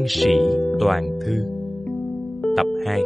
An sĩ toàn thư. Tập 2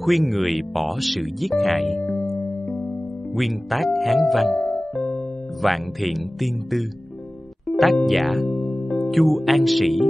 Khuyên người bỏ sự giết hại. Nguyên tác Hán văn. Vạn thiện tiên tư. Tác giả Chu An Sĩ.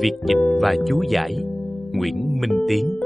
Việt dịch và chú giải Nguyễn Minh Tiến.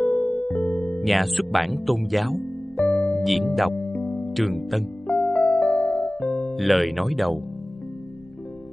Nhà xuất bản tôn giáo. Diễn đọc Trường Tân. Lời nói đầu.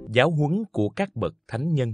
Giáo huấn của các bậc thánh nhân.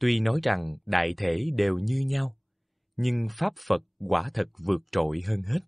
Tuy nói rằng đại thể đều như nhau, nhưng Pháp Phật quả thật vượt trội hơn hết.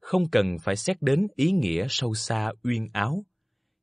Không cần phải xét đến ý nghĩa sâu xa uyên áo,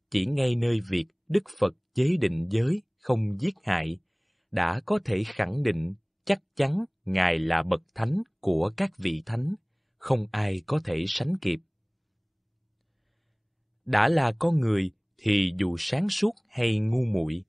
chỉ ngay nơi việc Đức Phật chế định giới không giết hại, đã có thể khẳng định chắc chắn Ngài là bậc thánh của các vị thánh, không ai có thể sánh kịp. Đã là con người thì dù sáng suốt hay ngu muội,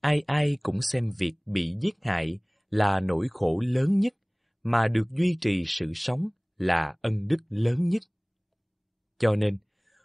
ai ai cũng xem việc bị giết hại là nỗi khổ lớn nhất, mà được duy trì sự sống là ân đức lớn nhất. Cho nên,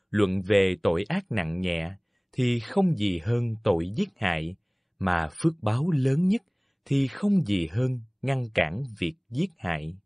luận về tội ác nặng nhẹ thì không gì hơn tội giết hại, mà phước báo lớn nhất thì không gì hơn ngăn cản việc giết hại.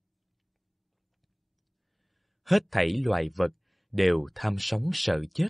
Hết thảy loài vật đều tham sống sợ chết,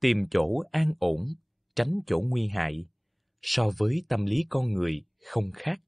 tìm chỗ an ổn, tránh chỗ nguy hại, so với tâm lý con người không khác.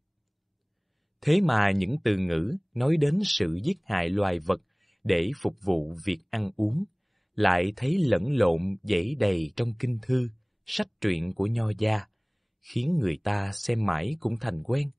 Thế mà những từ ngữ nói đến sự giết hại loài vật để phục vụ việc ăn uống lại thấy lẫn lộn dễ đầy trong kinh thư, sách truyện của nho gia, khiến người ta xem mãi cũng thành quen,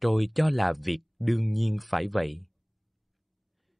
rồi cho là việc đương nhiên phải vậy.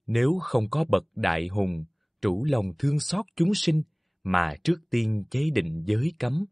Nếu không có bậc đại hùng, chủ lòng thương xót chúng sinh mà trước tiên chế định giới cấm,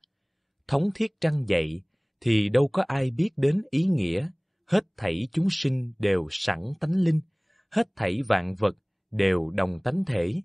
thống thiết trăng dậy, thì đâu có ai biết đến ý nghĩa hết thảy chúng sinh đều sẵn tánh linh, hết thảy vạn vật đều đồng tánh thể.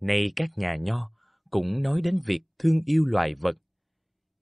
Nay các nhà nho cũng nói đến việc thương yêu loài vật,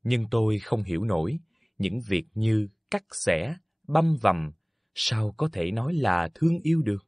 nhưng tôi không hiểu nổi những việc như cắt xẻ, băm vằm, sao có thể nói là thương yêu được?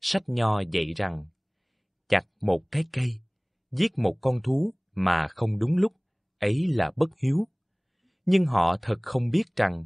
Sách nho dạy rằng, chặt một cái cây, giết một con thú mà không đúng lúc, ấy là bất hiếu. Nhưng họ thật không biết rằng,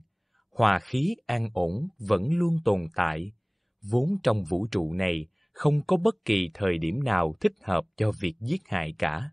hòa khí an ổn vẫn luôn tồn tại, vốn trong vũ trụ này không có bất kỳ thời điểm nào thích hợp cho việc giết hại cả.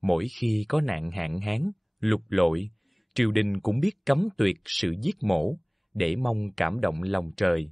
Mỗi khi có nạn hạn hán, lục lội, triều đình cũng biết cấm tuyệt sự giết mổ để mong cảm động lòng trời.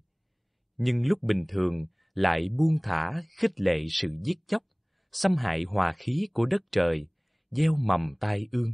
Nhưng lúc bình thường lại buông thả khích lệ sự giết chóc, xâm hại hòa khí của đất trời, gieo mầm tai ương.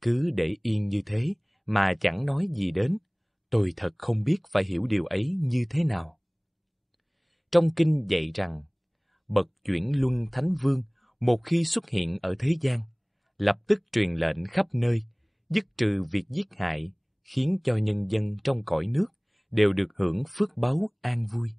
Cứ để yên như thế mà chẳng nói gì đến, tôi thật không biết phải hiểu điều ấy như thế nào. Trong kinh dạy rằng, bậc chuyển luân thánh vương một khi xuất hiện ở thế gian, lập tức truyền lệnh khắp nơi, dứt trừ việc giết hại, khiến cho nhân dân trong cõi nước đều được hưởng phước báu an vui.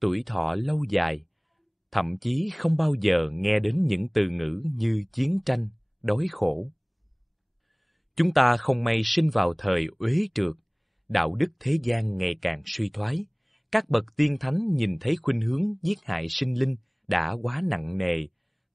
Tuổi thọ lâu dài, thậm chí không bao giờ nghe đến những từ ngữ như chiến tranh, đói khổ. Chúng ta không may sinh vào thời uế trượt, đạo đức thế gian ngày càng suy thoái. Các bậc tiên thánh nhìn thấy khuynh hướng giết hại sinh linh đã quá nặng nề,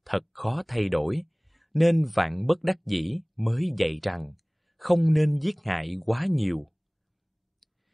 thật khó thay đổi, nên vạn bất đắc dĩ mới dạy rằng không nên giết hại quá nhiều.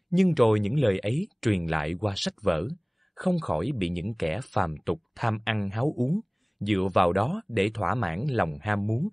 Nhưng rồi những lời ấy truyền lại qua sách vở, không khỏi bị những kẻ phàm tục tham ăn háo uống, dựa vào đó để thỏa mãn lòng ham muốn,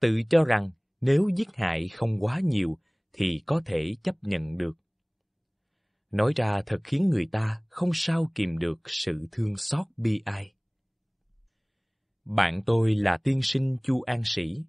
tự cho rằng nếu giết hại không quá nhiều thì có thể chấp nhận được. Nói ra thật khiến người ta không sao kìm được sự thương xót bi ai. Bạn tôi là tiên sinh Chu An Sĩ,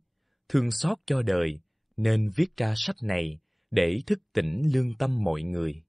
thương xót cho đời nên viết ra sách này để thức tỉnh lương tâm mọi người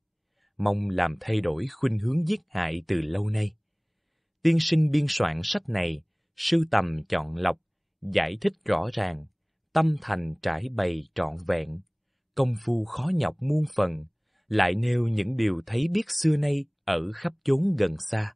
mong làm thay đổi khuynh hướng giết hại từ lâu nay. Tiên sinh biên soạn sách này, sưu tầm chọn lọc, giải thích rõ ràng, tâm thành trải bày trọn vẹn, công phu khó nhọc muôn phần, lại nêu những điều thấy biết xưa nay ở khắp chốn gần xa,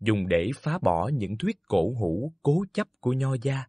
dùng để phá bỏ những thuyết cổ hủ cố chấp của nho gia,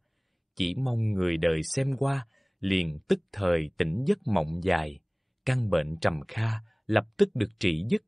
chỉ mong người đời xem qua liền tức thời tỉnh giấc mộng dài, căn bệnh trầm kha lập tức được trị dứt.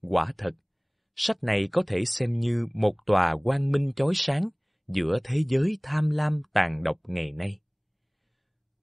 Quả thật, sách này có thể xem như một tòa quang minh chói sáng giữa thế giới tham lam tàn độc ngày nay.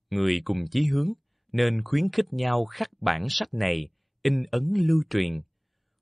Người cùng chí hướng nên khuyến khích nhau khắc bản sách này, in ấn lưu truyền.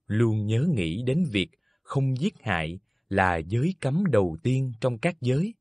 Luôn nhớ nghĩ đến việc không giết hại là giới cấm đầu tiên trong các giới,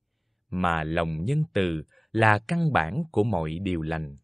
mà lòng nhân từ là căn bản của mọi điều lành.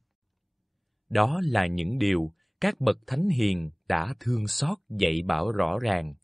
Đó là những điều các bậc thánh hiền đã thương xót dạy bảo rõ ràng,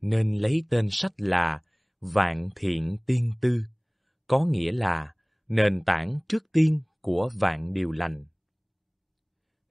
nên lấy tên sách là Vạn Thiện Tiên Tư, có nghĩa là nền tảng trước tiên của vạn điều lành.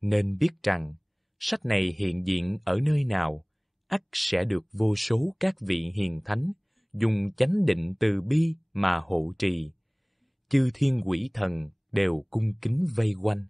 Nên biết rằng, sách này hiện diện ở nơi nào, ắt sẽ được vô số các vị hiền thánh dùng chánh định từ bi mà hộ trì. Chư thiên quỷ thần đều cung kính vây quanh,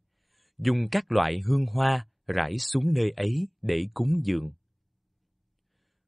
dùng các loại hương hoa rải xuống nơi ấy để cúng dường.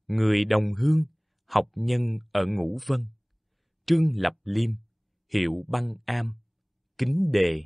Người đồng hương, học nhân ở Ngũ Vân, Trương Lập Liêm, Hiệu Băng Am, Kính Đề.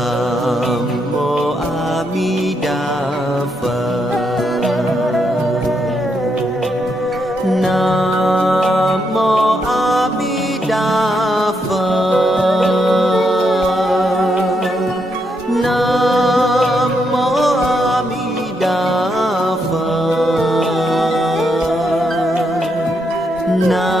now.